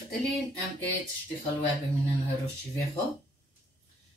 فتلين ام كي تشتي خلوة بمن نهرو شيفيخو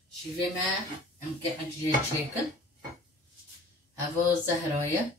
شيفي ما ام كي عجية شيكل هفو زهراية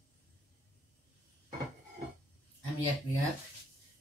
ام يك بياك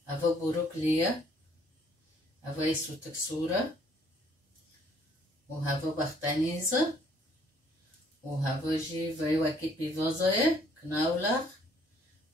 هفو بروكلية هفو يسو تكسورة وهفو بختانيزة وهفو جي فيوكي بيفوزة كناولخ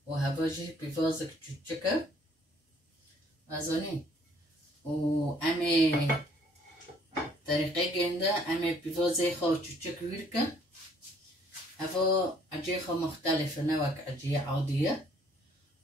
وهفو جي بيفوزة كتشوتشكة أظني وأمي طريقة جندا أمي بيفوزي خو تشوتشك ويركا أفو عجيخة مختلفة نوك عجية عادية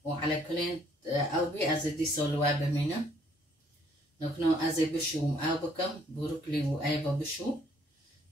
وعلى كلين أو بي أزدي سولوا بمينا نكنو أزي بشو أو بكم بروكلي وأيبا بشو.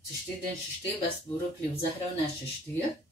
تشتي دين ششتي بس بروكلي وزهرة وناششتية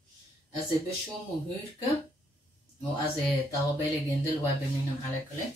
أزي بشو مهيركا وأزي طوابيلي جندل وبمينم على كلين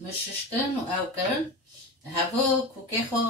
مششتن و او کرن هوا کوکه خو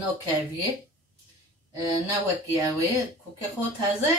نو کویه نو وکی اوه کوکه خو تازه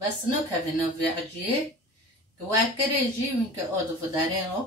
بس نو کوی نو ویعجیه گواکره جی من که آدو فداره رو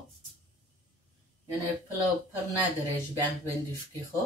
یعنی پلو پر نداره جی بیند بندیف کی خو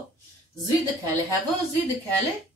زید کله هوا زید کله.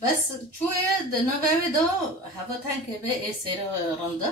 بس چوه دنو وی دو هوا تنکه به ای سیر رنده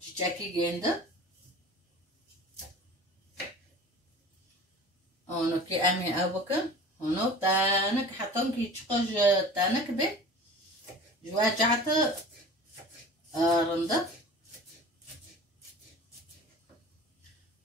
چیچکی گنده. Ono ki ami abuka ono tanak haton ki chqoj tanak be جواجعت رندا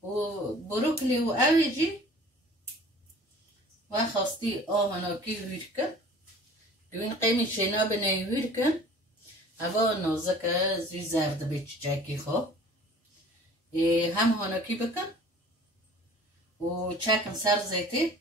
وبروكلي وأويجي وخاصتي آه هنا كي ويركا. كوين قيمي شينا بنا ويركا. أبا نوزكا زي زرد بيتش جاكي خو. هم هنا كي بكن. وشاكن صار زيتي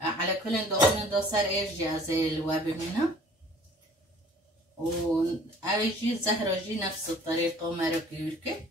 على كل دقون دو صار إيش جازي الوابي هنا وأيجي زهرجي نفس الطريقة ومارك يركي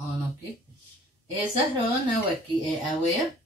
آه أوكي إيه زهرة نوكي إيه اوية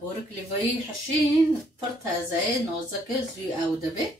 بۆرک لیڤەی حەشین پڕ تازایە نۆزەکە زوی ئاو دەبێت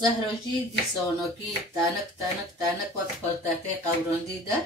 زەهرۆژی دیسۆنۆکی تانەک تانەک تانەک وەک پەرتاکەی قاوڕۆندی دەر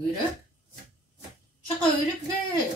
ویرە چقە ویرک بێت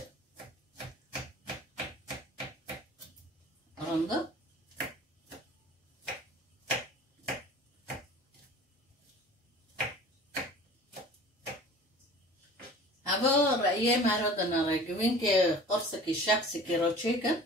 Luego rayemaro danaragi vinke وين ki shaksi ki rocheka.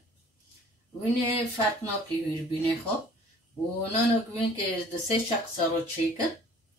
وين fatno ki virbine خب و نانو گوین که شخص رو چیکن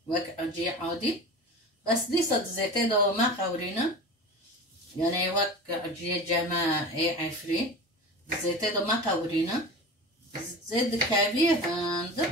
وک جی عادی بس دي صد زيتي دو ما قورينا يعني وك عجية جماعة اي عفري زيتي دو ما قورينا زيد كافية هاندر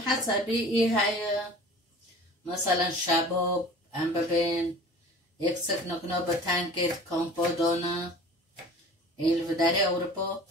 وحسب ايه هاي مثلا شباب ام ببین یک سکنکنا به تنکت کامپا دانا ایل و در اروپا.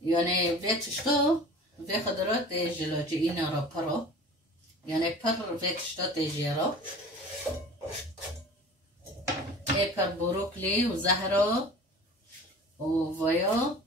یعنی ویتشتو وی خدرات جلاجی اینا را. پرو یعنی پر ویتشتو تیجی را. ای پر بروکلی و زهرا و ویا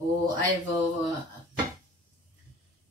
و ای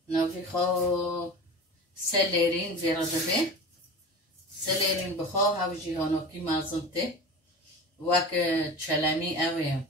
نویخو سلرین زیرازبه سلیرین بخو هاو جیهانو کی مازنته وک چلمی اویم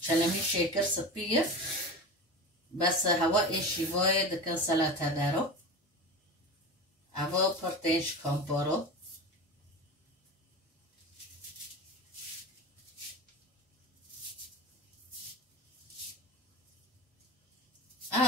چلمی شکر سپیه بس هوا اشیوای دکن سلاته دارو هوا پرتنش کمپارو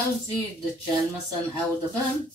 أو زي دجال مثلا أو دبن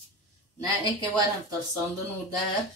نا ايكي وارم ترسندن ودار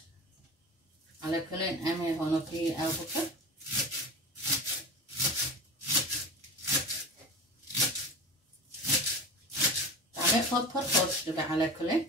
على كلين امي هونو في أو بكر تعمل خود پر خوش دبه على كلين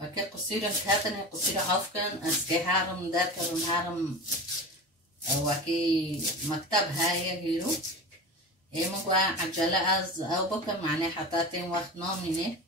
أوكي قصيرة كاتني قصيرة عفكن اسكي هارم داكر هارم وكي مكتب هاي هيرو إيه مقوى عجلة از أو بكر معني حطاتين وقت نوميني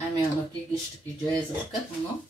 همي أنا كي قشت كي جايز بكر مو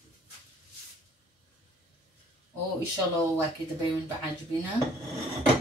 وإن شاء الله واكيد بيون بعجبنا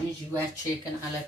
نجي واحد شيكن على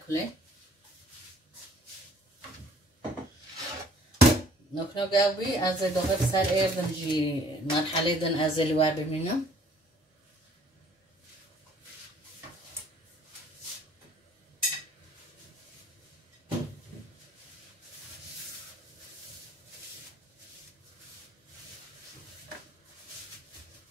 كله نكنو قوي از دغه سر اردن جي مرحله دن از لوا بمینم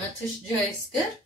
Ateş cayskır.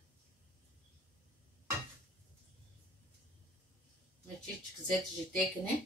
set j'ai tekenen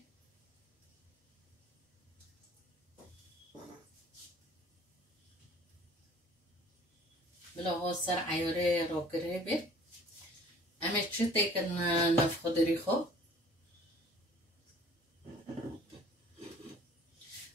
بلا هو سر عيوري روكره بي اما چو تيكن نفخو دريخو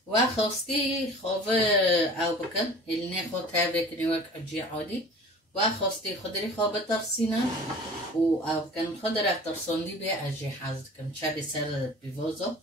واخوستي خوف أو بكن اللي نيخو تابك نيوك عجي عادي و خواستی خودری خواب ترسینه و أو کن خود را ترساندی به اجی حزد کن چه بی سر بیوازو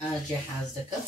اجی حزد کن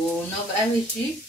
و نوب اویجی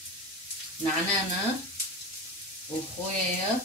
نعنانا و خویه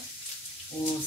و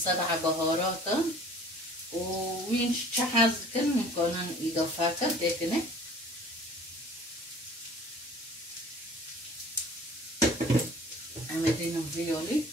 Hai mettendo un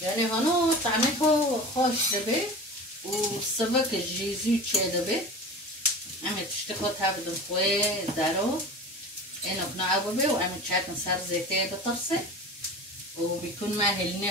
یعنی هنو طعمه خو خوش دبه و سبک جیزی چه دبه امی تشتی خود ها بدم خوی دارو این اقناع ببه و امی چاکن سر زیته بطرسه و بيكون ما هلين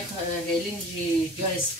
هلين جي جاهز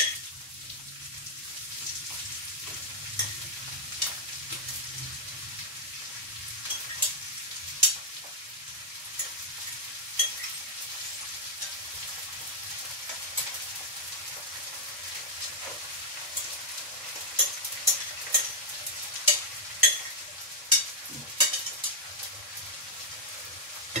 دي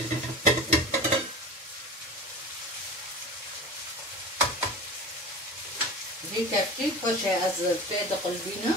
تفتيت خوش از فيد قلبينا.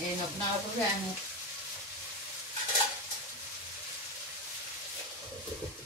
إيه نقنع برانو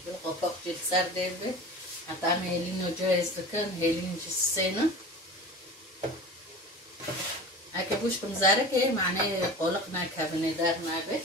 بالقفاق جيل سار ديبه حتى عم هيلينو جايز لكن هيلين جسينا. هكا كم زارك ايه معناه قولقنا كابني دارنا به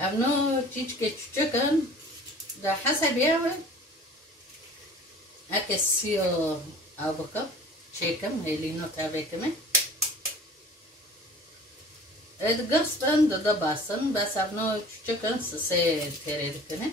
ابنو تيج كتشكن ده حسب يعني اكسيو ابوكا تشيكم هيلينو تابيكمي ادگرستن ده ده باسن بس ابنو تشكن سسي تريدكني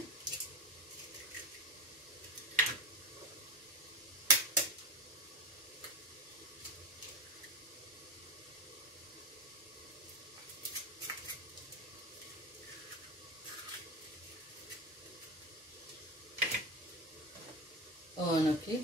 اونوكي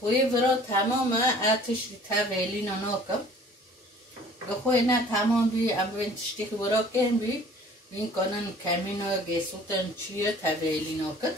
خوي برا تماما اتش تاويلين نوكم گخوی تمام بی ام بین تشتی که برا کن بی این کنن کمینا گیسوتن چیه تویلی ناکد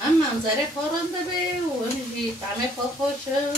هم منظره کارنده به و هنگی طعمه کار خوشه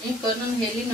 این کنن هلی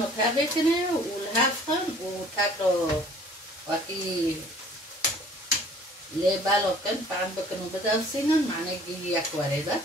کنه و اول هفتن و تک را وقتی لی بالا کن پان بکنو بدرسینن معنی گی یک وارده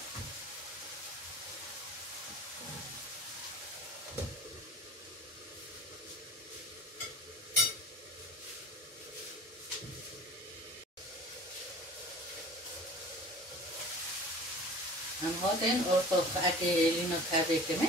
हम हो देन और को काटे लीनो खा बेटे में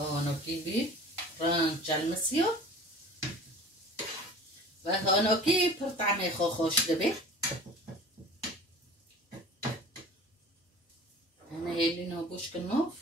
ono kibi ran chalmasio و هانو کی پر طعمه خوش دبه انا هيلينو بوش كنوف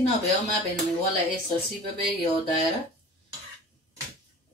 نبه ما بینمی ولا ای سوسی ببه یا داره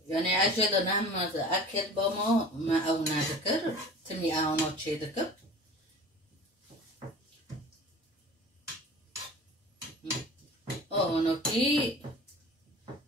یعنی اجد نم اکد با ما ما أو ندکر تمی آونا چه دکر. آونا کی؟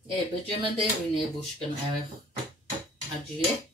ای بجمده وینه بوشکن اوه عجیه همین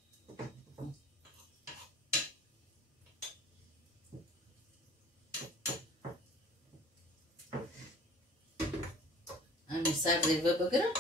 سر ریوه بگیرم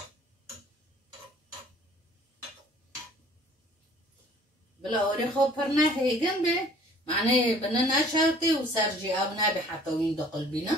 بلا اوری خوب پر نه هیگن به معنی بنا نشرتی و سر جی أو دقل بینا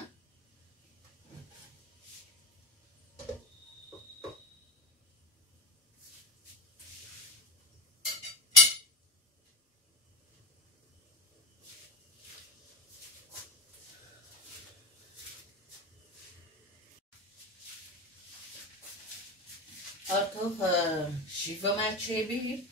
شيفا ما تشيبي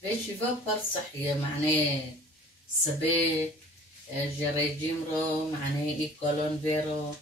في شيفا بر صحية معناه سبي جريجيم رو معناه إيكولون فيرو.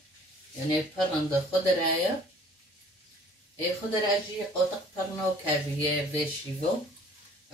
يعني برند خضرايا إيه خضراجي قطق برنو كافية في شيفا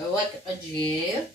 وك أجير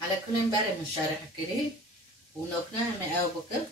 على كل مباري مشارح كري. ونوكنا هم أو بكر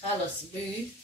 خلص بي.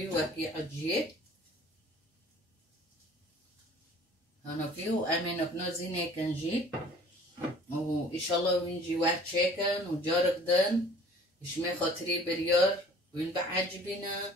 أنا بي وكي عجيه أنا فيه أمين ابن زينة كنجي وإن شاء الله وينجي واحد شيكن وجارك دن. يشمي خاطري بريار. وين بعجبنا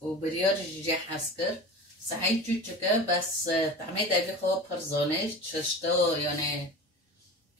وبريار جي حسكر. صحيح جوجكا بس تعميد أبي خو برزانش تشتو يعني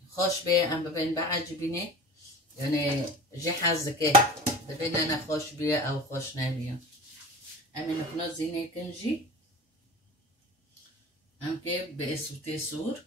خوش به أم ببین بعجبینه یعنی جي حزكه. ببین أنا خوش بيه أو خوش نبيه زینه کنجی. هم که به اسوته سور.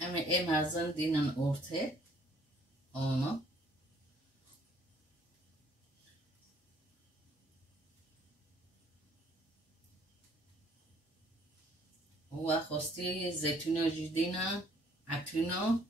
همه ای مازن دینن اورته. آنا. و خواستی زیتون جدینا عتونا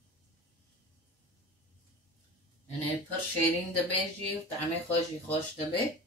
یعنی پر شیرین دبه جی و طعمه خوشی خوش دبه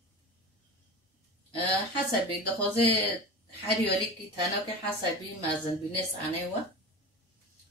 حسبي دخوزي حريوليكي تانوكي حسبي مازن بنيس عنيوة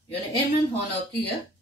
يون ايمن هونوكيه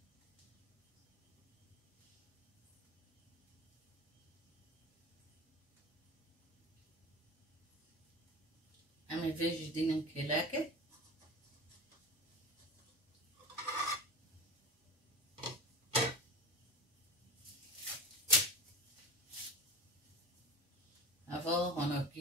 أنا فيجي دينا كلاكي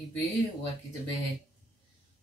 que B, o aqui به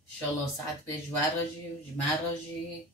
شلاسات بهش وراجی مراجی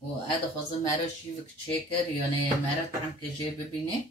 و اد خوزه مراشی و چکر یعنی مرا هم که جه ببینه.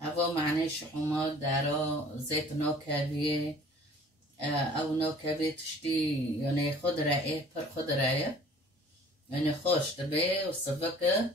اوا معنی شما درا زیت ناکویه. او ناکویه تشتی یعنی خود رعیه پر خود رعیه یعنی خوش دبه و صفکه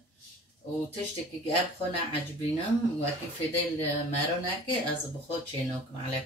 و تشتی که گرب خونه عجبینم. و اکی فدل مرا نکه از بخود چینوکم علی